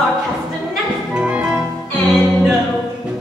podcast next. And no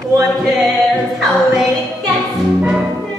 one cares how late it gets.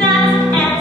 Not at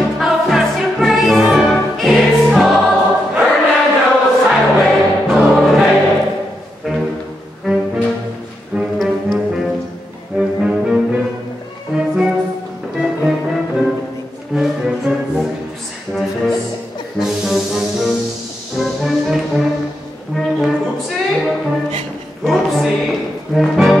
see.